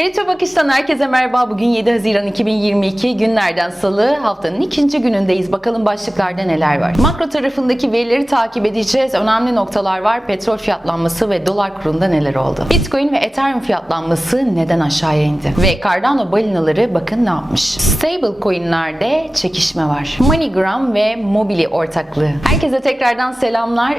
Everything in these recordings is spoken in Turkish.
Kripto Bakış'tan herkese merhaba. Bugün 7 Haziran 2022 günlerden salı haftanın ikinci günündeyiz. Bakalım başlıklarda neler var. Makro tarafındaki verileri takip edeceğiz. Önemli noktalar var. Petrol fiyatlanması ve dolar kurunda neler oldu? Bitcoin ve Ethereum fiyatlanması neden aşağıya indi? Ve Cardano balinaları bakın ne yapmış? Stable coinlerde çekişme var. MoneyGram ve Mobili ortaklığı. Herkese tekrardan selamlar.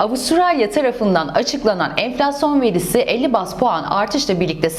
Avustralya tarafından açıklanan enflasyon verisi 50 bas puan artışla birlikte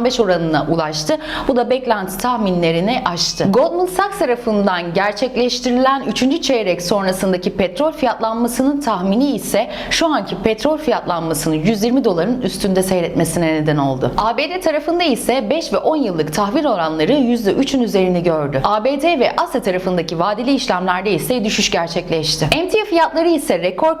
0,85 oranına ulaştı. Bu da beklenti tahminlerini aştı. Goldman Sachs tarafından gerçekleştirilen 3. çeyrek sonrasındaki petrol fiyatlanmasının tahmini ise şu anki petrol fiyatlanmasının 120 doların üstünde seyretmesine neden oldu. ABD tarafında ise 5 ve 10 yıllık tahvil oranları %3'ün üzerini gördü. ABD ve Asya tarafındaki vadeli işlemlerde ise düşüş gerçekleşti. Emtia fiyatları ise rekor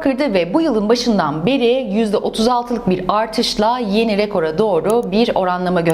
kırdı ve bu yılın başından beri %36'lık bir artışla yeni rekora doğru bir oranlama gösterdi.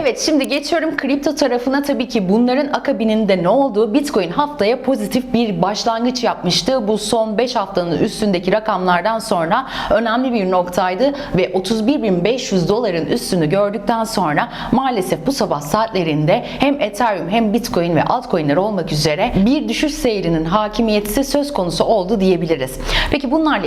Evet şimdi geçiyorum kripto tarafına tabii ki bunların akabininde ne oldu? Bitcoin haftaya pozitif bir başlangıç yapmıştı. Bu son 5 haftanın üstündeki rakamlardan sonra önemli bir noktaydı ve 31.500 doların üstünü gördükten sonra maalesef bu sabah saatlerinde hem Ethereum hem Bitcoin ve altcoin'ler olmak üzere bir düşüş seyrinin hakimiyeti söz konusu oldu diyebiliriz. Peki bunlarla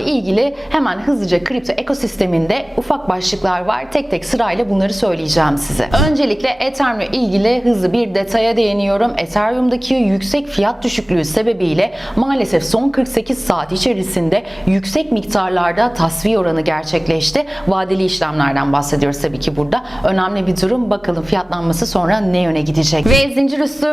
ilgili hemen hızlıca kripto ekosisteminde ufak başlıklar var. Tek tek sırayla bunları söyleyeceğim size. Öncelikle Ethereum ile ilgili hızlı bir detaya değiniyorum. Ethereum'daki yüksek fiyat düşüklüğü sebebiyle maalesef son 48 saat içerisinde yüksek miktarlarda tasfiye oranı gerçekleşti. Vadeli işlemlerden bahsediyoruz tabii ki burada. Önemli bir durum. Bakalım fiyatlanması sonra ne yöne gidecek. Ve zincir üstü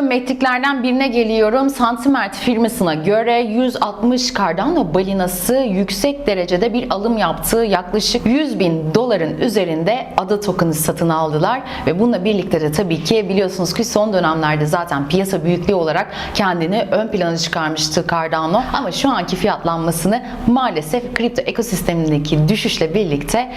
metriklerden birine geliyorum. Santimert firmasına göre 160 Cardano balinası yüksek derecede bir alım yaptığı yaklaşık 100 bin doların üzerinde ada token'ı satın aldılar ve bununla birlikte de tabii ki biliyorsunuz ki son dönemlerde zaten piyasa büyüklüğü olarak kendini ön plana çıkarmıştı Cardano ama şu anki fiyatlanmasını maalesef kripto ekosistemindeki düşüşle birlikte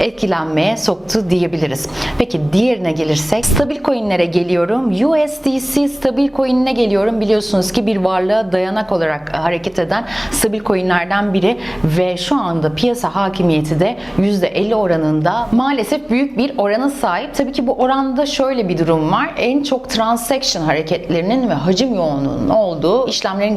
etkilenmeye soktu diyebiliriz. Peki diğerine gelirsek stabil coinlere geliyorum. USDC stabil coin'ine geliyorum. Biliyorsunuz ki bir varlığa dayanak olarak hareket eden stabil coinlerden biri ve şu anda piyasa hakimiyeti de %50 oranında maalesef büyük bir orana sahip. Tabii ki bu oranda şöyle bir durum var. En çok transaction hareketlerinin ve hacim yoğunluğunun olduğu, işlemlerin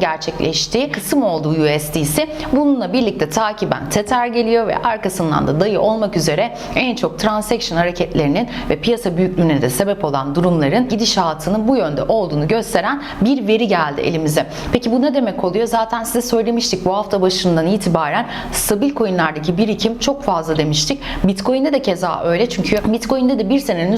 gerçekleştiği kısım olduğu USDC. Bununla birlikte takiben Tether geliyor ve arkasından da dayı olmak üzere en çok transaction hareketlerinin ve piyasa büyüklüğüne de sebep olan durumların gidişatının bu yönde olduğunu gösteren bir veri geldi elimize. Peki bu ne demek oluyor? Zaten size söylemiştik bu hafta başından itibaren stabil coinlerdeki birikim çok fazla demiştik. Bitcoin'de de keza öyle çünkü Bitcoin'de de bir senenin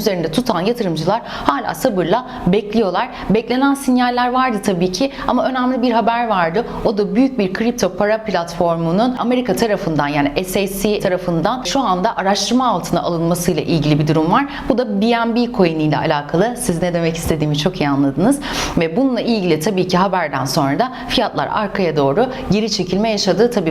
üzerinde tutan yatırımcılar hala sabırla bekliyorlar. Beklenen sinyaller vardı tabii ki ama önemli bir haber vardı. O da büyük bir kripto para platformunun Amerika tarafından yani SEC tarafından şu anda araştırma altına alınmasıyla ilgili bir durum var. Bu da BNB coin ile alakalı. Siz ne demek istediğimi çok iyi anladınız. Ve bununla ilgili tabii ki haberden sonra da fiyatlar arkaya doğru geri çekilme yaşadı. Tabii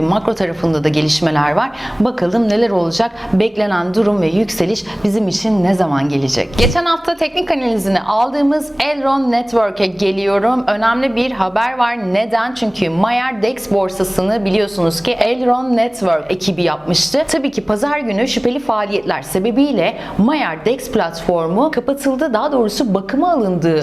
makro tarafında da gelişmeler var. Bakalım neler olacak? Beklenen durum ve yükseliş bizim için ne zaman gelecek? Geçen hafta teknik analizini aldığımız Elron Network'e geliyorum. Önemli bir haber var. Neden? Çünkü Mayer Dex borsasını biliyorsunuz ki Elron Network ekibi yapmıştı. Tabii ki pazar günü şüpheli faaliyetler sebebiyle Mayer Dex platformu kapatıldı. Daha doğrusu bakıma alındığı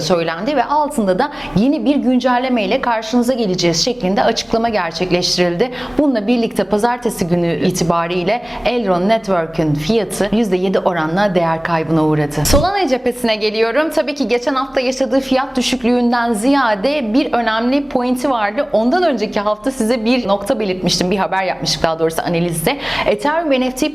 söylendi ve altında da yeni bir güncelleme ile karşınıza geleceğiz şeklinde açıklama gerçekleştirildi. Bununla birlikte pazartesi günü itibariyle Elron Network'ün fiyatı %7 oranla değer kaybına uğradı. Solana cephesine geliyorum. Tabii ki geçen hafta yaşadığı fiyat düşüklüğünden ziyade bir önemli pointi vardı. Ondan önceki hafta size bir nokta belirtmiştim. Bir haber yapmıştık daha doğrusu analizde. Ethereum NFT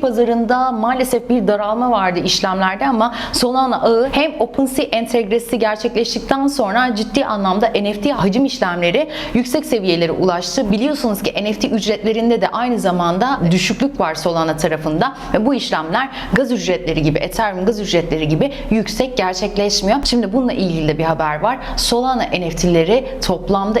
pazarında maalesef bir daralma vardı işlemlerde ama Solana ağı hem OpenSea entegresi gerçekleştikten sonra ciddi anlamda NFT hacim işlemleri yüksek seviyelere ulaştı. Biliyorsunuz ki NFT ücretlerinde de aynı zamanda düşüklük var Solana tarafında ve bu işlemler gaz ücretleri gibi, Ethereum gaz ücretleri gibi yüksek gerçekleşmiyor. Şimdi bununla ilgili de bir haber var. Solana NFT'leri toplamda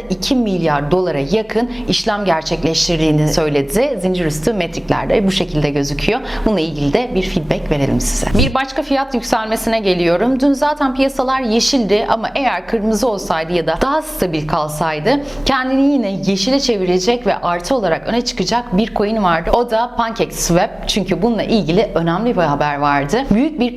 2 milyar dolara yakın işlem gerçekleştirdiğini söyledi. Zincir üstü metriklerde bu şekilde gözüküyor. Bununla ilgili de bir feedback verelim size. Bir başka fiyat yükselmesine geliyorum. Dün zaten piyasalar yeşildi ama eğer kırmızı olsaydı ya da daha stabil kalsaydı kendini yine yeşile çevirecek ve artı olarak öne çıkacak bir coin vardı. O da PancakeSwap. Çünkü bununla ilgili önemli bir haber vardı. Büyük bir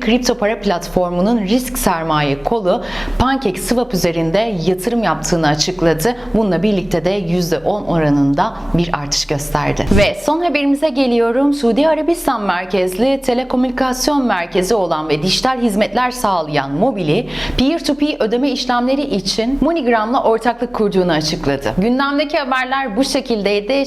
kripto para platformunun risk sermaye kolu PancakeSwap üzerinde yatırım yaptığını açıkladı. Bununla birlikte de %10 oranında bir artış gösterdi. Ve son haberimize geliyorum. Suudi Arabistan merkezli telekomünikasyon merkezi olan ve dijital hizmetler sağlayan Mobili peer-to-peer ödeme işlemleri için MoneyGram'la ortaklık kurduğunu açıkladı. Gündemdeki haberler bu şekildeydi.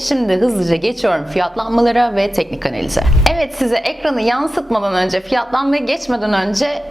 Şimdi hızlıca geçiyorum fiyatlanmalara ve teknik analize. Evet size ekranı yansıtmadan önce fiyatlanmaya geçmeden önce önce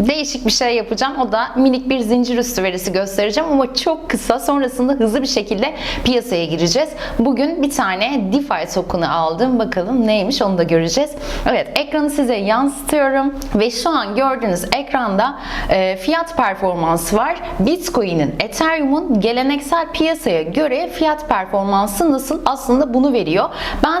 değişik bir şey yapacağım. O da minik bir zincir üstü verisi göstereceğim ama çok kısa. Sonrasında hızlı bir şekilde piyasaya gireceğiz. Bugün bir tane DeFi token'ı aldım. Bakalım neymiş onu da göreceğiz. Evet ekranı size yansıtıyorum ve şu an gördüğünüz ekranda e, fiyat performansı var. Bitcoin'in, Ethereum'un geleneksel piyasaya göre fiyat performansı nasıl aslında bunu veriyor. Ben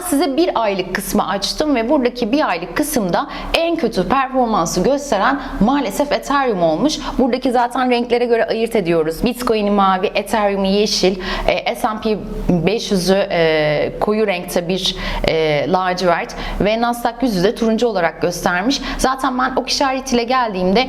size bir aylık kısmı açtım ve buradaki bir aylık kısımda en kötü performansı gösteren maalesef Ethereum olmuş. Buradaki zaten renklere göre ayırt ediyoruz. Bitcoin'i mavi, Ethereum'u yeşil, e, S&P 500'ü e, koyu renkte bir e, lacivert ve Nasdaq 100'ü de turuncu olarak göstermiş. Zaten ben ok işaretiyle geldiğimde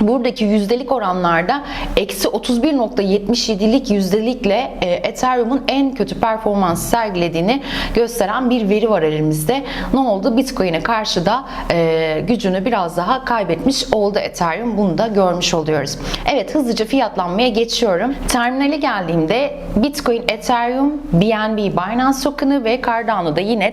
Buradaki yüzdelik oranlarda eksi 31.77'lik yüzdelikle e, Ethereum'un en kötü performans sergilediğini gösteren bir veri var elimizde. Ne oldu? Bitcoin'e karşı da e, gücünü biraz daha kaybetmiş oldu Ethereum. Bunu da görmüş oluyoruz. Evet hızlıca fiyatlanmaya geçiyorum. Terminale geldiğimde Bitcoin, Ethereum, BNB, Binance token'ı ve Cardano da yine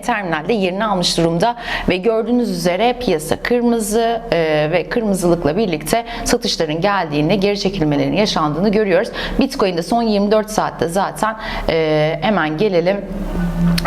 terminalde yerini almış durumda ve gördüğünüz üzere piyasa kırmızı e, ve kırmızılıkla birlikte satışların geldiğini, geri çekilmelerin yaşandığını görüyoruz. Bitcoin'de son 24 saatte zaten e, hemen gelelim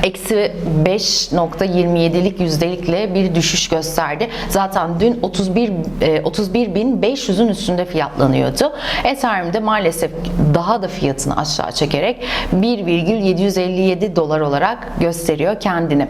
eksi 5.27'lik yüzdelikle bir düşüş gösterdi. Zaten dün 31 e, 31.500'ün üstünde fiyatlanıyordu. Ethereum'de maalesef daha da fiyatını aşağı çekerek 1,757 dolar olarak gösteriyor kendini.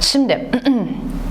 Şimdi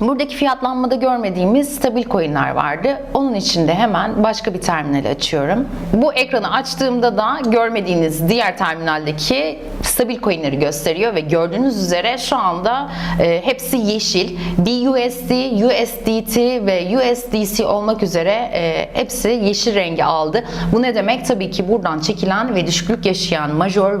Buradaki fiyatlanmada görmediğimiz stabil coinler vardı. Onun için de hemen başka bir terminal açıyorum. Bu ekranı açtığımda da görmediğiniz diğer terminaldeki stabil coinleri gösteriyor ve gördüğünüz üzere şu anda e, hepsi yeşil. BUSD, USDT ve USDC olmak üzere e, hepsi yeşil rengi aldı. Bu ne demek? Tabii ki buradan çekilen ve düşüklük yaşayan major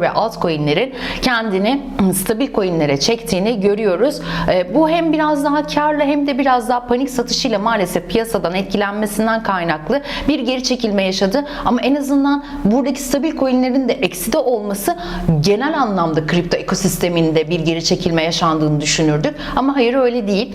ve altcoin'lerin kendini stabil coin'lere çektiğini görüyoruz. E, bu hem biraz daha kar karla hem de biraz daha panik satışıyla maalesef piyasadan etkilenmesinden kaynaklı bir geri çekilme yaşadı. Ama en azından buradaki stabil coinlerin de ekside olması genel anlamda kripto ekosisteminde bir geri çekilme yaşandığını düşünürdük. Ama hayır öyle değil.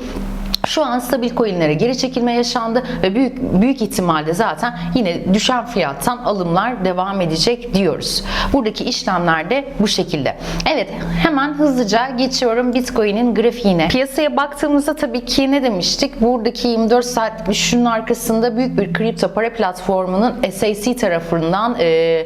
Şu an stabil coinlere geri çekilme yaşandı ve büyük büyük ihtimalle zaten yine düşen fiyattan alımlar devam edecek diyoruz. Buradaki işlemler de bu şekilde. Evet hemen hızlıca geçiyorum Bitcoin'in grafiğine. Piyasaya baktığımızda tabii ki ne demiştik? Buradaki 24 saat düşüşün arkasında büyük bir kripto para platformunun SAC tarafından e,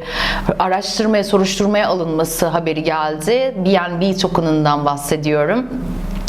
araştırmaya, soruşturmaya alınması haberi geldi. BNB token'ından bahsediyorum.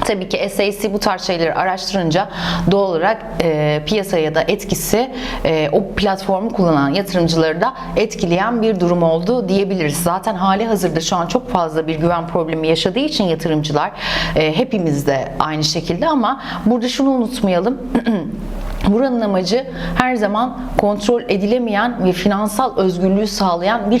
Tabii ki SAC bu tarz şeyleri araştırınca doğal olarak e, piyasaya da etkisi e, o platformu kullanan yatırımcıları da etkileyen bir durum oldu diyebiliriz. Zaten hali hazırda şu an çok fazla bir güven problemi yaşadığı için yatırımcılar e, hepimiz de aynı şekilde ama burada şunu unutmayalım. Buranın amacı her zaman kontrol edilemeyen ve finansal özgürlüğü sağlayan bir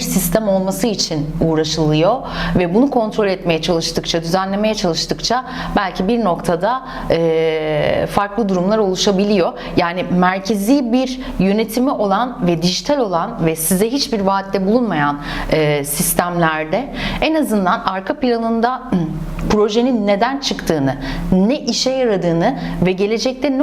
sistem olması için uğraşılıyor ve bunu kontrol etmeye çalıştıkça, düzenlemeye çalıştıkça belki bir noktada e, farklı durumlar oluşabiliyor. Yani merkezi bir yönetimi olan ve dijital olan ve size hiçbir vaatte bulunmayan e, sistemlerde en azından arka planında projenin neden çıktığını, ne işe yaradığını ve gelecekte ne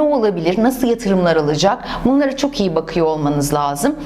olabilir, nasıl yatırımlar alacak bunlara çok iyi bakıyor olmanız lazım.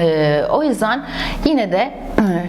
Ee, o yüzden yine de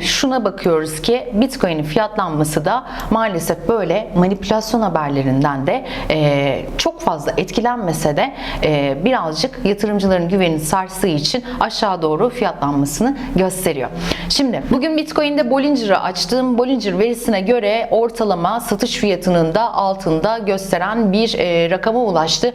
şuna bakıyoruz ki Bitcoin'in fiyatlanması da maalesef böyle manipülasyon haberlerinden de e, çok fazla etkilenmese de e, birazcık yatırımcıların güvenini sarstığı için aşağı doğru fiyatlanmasını gösteriyor. Şimdi bugün Bitcoin'de Bollinger'ı açtığım Bollinger verisine göre ortalama satış fiyatının da altında gösteren bir e, rakama ulaştı.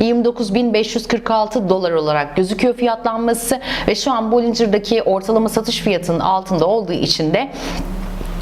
29.546 dolar olarak gözüküyor fiyatlanması ve şu an Bollinger'daki ortalama satış fiyatının altında olduğu için de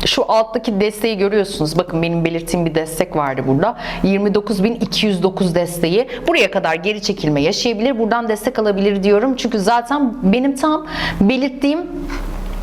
Şu alttaki desteği görüyorsunuz. Bakın benim belirttiğim bir destek vardı burada. 29.209 desteği. Buraya kadar geri çekilme yaşayabilir. Buradan destek alabilir diyorum. Çünkü zaten benim tam belirttiğim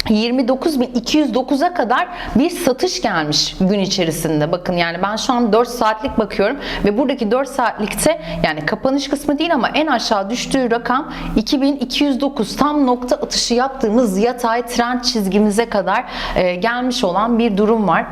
29.209'a kadar bir satış gelmiş gün içerisinde. Bakın yani ben şu an 4 saatlik bakıyorum ve buradaki 4 saatlikte yani kapanış kısmı değil ama en aşağı düştüğü rakam 2209 tam nokta atışı yaptığımız yatay trend çizgimize kadar e, gelmiş olan bir durum var.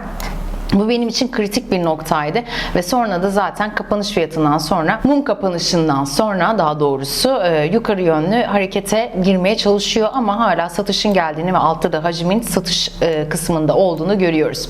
Bu benim için kritik bir noktaydı ve sonra da zaten kapanış fiyatından sonra mum kapanışından sonra daha doğrusu e, yukarı yönlü harekete girmeye çalışıyor ama hala satışın geldiğini ve altta da hacmin satış e, kısmında olduğunu görüyoruz.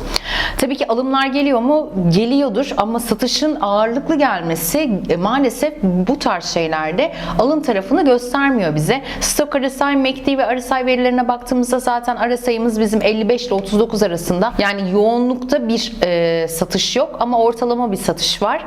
Tabii ki alımlar geliyor mu? Geliyordur ama satışın ağırlıklı gelmesi e, maalesef bu tarz şeylerde alım tarafını göstermiyor bize. Stok RSI, MACD ve RSI verilerine baktığımızda zaten RSI'miz bizim 55 ile 39 arasında. Yani yoğunlukta bir e, satış yok ama ortalama bir satış var.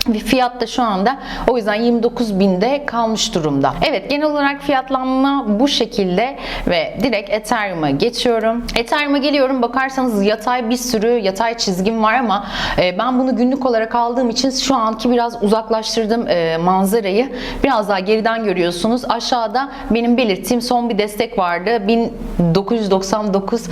Fiyat da şu anda o yüzden 29 binde kalmış durumda. Evet genel olarak fiyatlanma bu şekilde ve direkt Ethereum'a geçiyorum. Ethereum'a geliyorum bakarsanız yatay bir sürü yatay çizgim var ama e, ben bunu günlük olarak aldığım için şu anki biraz uzaklaştırdım e, manzarayı. Biraz daha geriden görüyorsunuz. Aşağıda benim belirttiğim son bir destek vardı. 1999.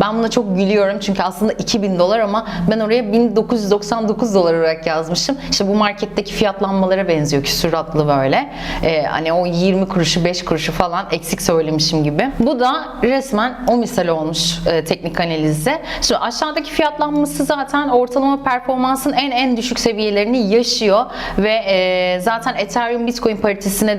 Ben buna çok gülüyorum çünkü aslında 2000 dolar ama ben oraya 1999 dolar olarak yazmışım. İşte bu marketteki fiyatlanmalara benziyor küsuratlı böyle. Ee, hani o 20 kuruşu 5 kuruşu falan eksik söylemişim gibi. Bu da resmen o misal olmuş e, teknik analizde. Şimdi aşağıdaki fiyatlanması zaten ortalama performansın en en düşük seviyelerini yaşıyor ve e, zaten Ethereum Bitcoin paritesine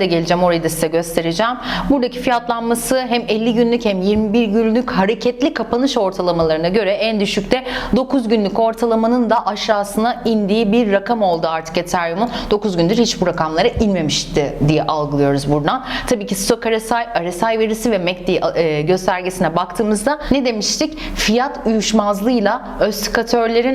de geleceğim. Orayı da size göstereceğim. Buradaki fiyatlanması hem 50 günlük hem 21 günlük hareketli kapanış ortalamalarına göre en düşükte 9 günlük ortalamanın da aşağısına indiği bir rakam oldu artık Ethereum'un. 9 gündür hiç bu rakamlara inmemişti diye algılıyoruz buradan. Tabii ki Stock RSI, RSI verisi ve MACD e, göstergesine baktığımızda ne demiştik? Fiyat uyuşmazlığıyla öskatörlerin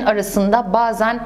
arasında bazen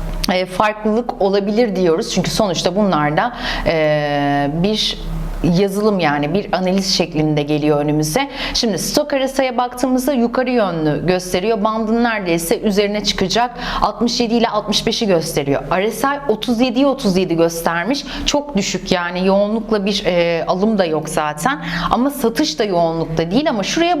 e, farklılık olabilir diyoruz. Çünkü sonuçta bunlar da e, bir yazılım yani bir analiz şeklinde geliyor önümüze. Şimdi stok RSI'ye baktığımızda yukarı yönlü gösteriyor. Bandın neredeyse üzerine çıkacak. 67 ile 65'i gösteriyor. RSI 37'ye 37 göstermiş. Çok düşük yani yoğunlukla bir e, alım da yok zaten. Ama satış da yoğunlukta değil ama şuraya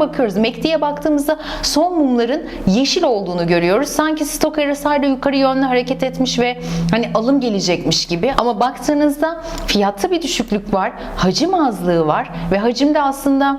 bakıyoruz. MACD'ye baktığımızda son mumların yeşil olduğunu görüyoruz. Sanki stok RSI'de yukarı yönlü hareket etmiş ve hani alım gelecekmiş gibi. Ama baktığınızda fiyatta bir düşüklük var hacim azlığı var ve hacimde aslında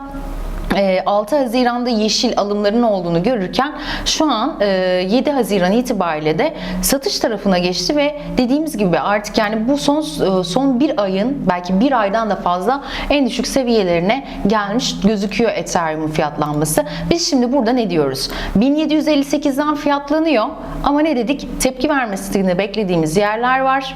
6 Haziran'da yeşil alımların olduğunu görürken şu an 7 Haziran itibariyle de satış tarafına geçti ve dediğimiz gibi artık yani bu son son bir ayın belki bir aydan da fazla en düşük seviyelerine gelmiş gözüküyor Ethereum fiyatlanması. Biz şimdi burada ne diyoruz? 1758'den fiyatlanıyor ama ne dedik? Tepki vermesini beklediğimiz yerler var.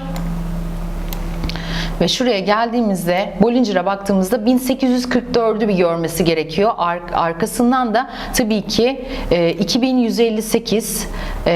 Ve şuraya geldiğimizde Bollinger'a baktığımızda 1844'ü bir görmesi gerekiyor. Ar arkasından da tabii ki e, 2158 e,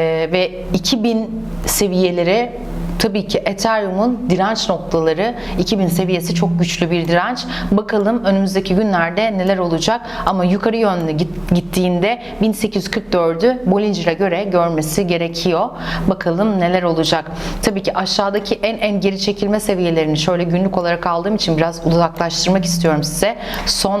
ve 2000 seviyeleri tabii ki Ethereum'un direnç noktaları 2000 seviyesi çok güçlü bir direnç. Bakalım önümüzdeki günlerde neler olacak ama yukarı yönlü gittiğinde 1844'ü Bollinger'a göre görmesi gerekiyor. Bakalım neler olacak. Tabii ki aşağıdaki en en geri çekilme seviyelerini şöyle günlük olarak aldığım için biraz uzaklaştırmak istiyorum size. Son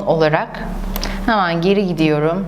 olarak hemen geri gidiyorum.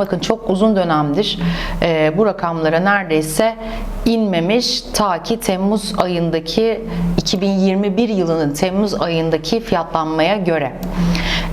Bakın çok uzun dönemdir e, bu rakamlara neredeyse inmemiş ta ki Temmuz ayındaki 2021 yılının Temmuz ayındaki fiyatlanmaya göre.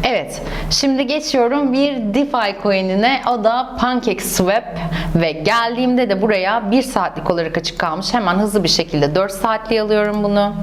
Evet, şimdi geçiyorum bir DeFi coin'ine. O da PancakeSwap ve geldiğimde de buraya 1 saatlik olarak açık kalmış. Hemen hızlı bir şekilde 4 saatli alıyorum bunu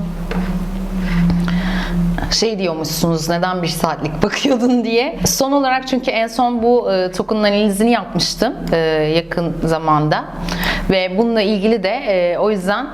şey diyormuşsunuz neden bir saatlik bakıyordun diye. Son olarak çünkü en son bu e, token'ın analizini yapmıştım e, yakın zamanda. Ve bununla ilgili de e, o yüzden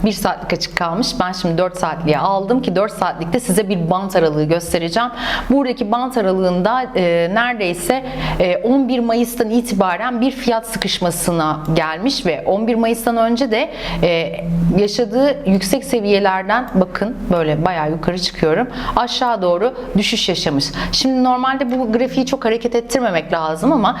1 saatlik açık kalmış. Ben şimdi 4 saatliğe aldım ki 4 saatlikte size bir bant aralığı göstereceğim. Buradaki bant aralığında e, neredeyse e, 11 Mayıs'tan itibaren bir fiyat sıkışmasına gelmiş ve 11 Mayıs'tan önce de e, yaşadığı yüksek seviyelerden bakın böyle bayağı yukarı çıkıyorum. Aşağı doğru düşüş yaşamış. Şimdi normalde bu grafiği çok hareket ettirmemek lazım ama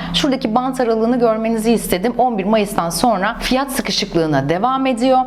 şuradaki bant aralığını görmenizi istedim. 11 Mayıs'tan sonra fiyat sıkışıklığına devam ediyor.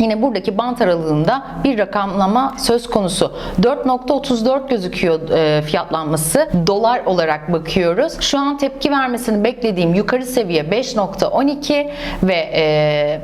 Yine buradaki bant aralığında bir rakamlama söz konusu. 4.34 gözüküyor e, fiyatlanması. Dolar olarak bakıyoruz. Şu an tepki vermesini beklediğim yukarı seviye 5.12 ve e,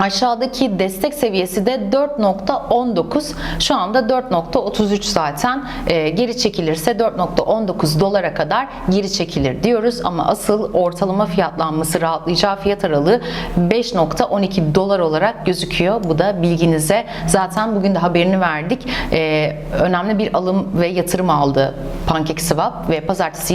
Aşağıdaki destek seviyesi de 4.19. Şu anda 4.33 zaten. Ee, geri çekilirse 4.19 dolara kadar geri çekilir diyoruz. Ama asıl ortalama fiyatlanması rahatlayacağı fiyat aralığı 5.12 dolar olarak gözüküyor. Bu da bilginize. Zaten bugün de haberini verdik. Ee, önemli bir alım ve yatırım aldı PancakeSwap ve pazartesi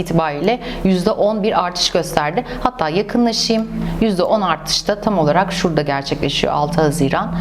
itibariyle %10 bir artış gösterdi. Hatta yakınlaşayım. %10 artışta tam olarak şurada gerçekleşiyor 6 Haziran.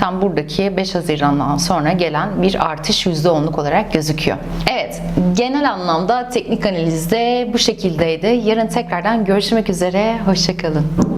Tam buradaki 5 Haziran'dan sonra gelen bir artış %10'luk olarak gözüküyor. Evet, genel anlamda teknik analizde bu şekildeydi. Yarın tekrardan görüşmek üzere. Hoşçakalın.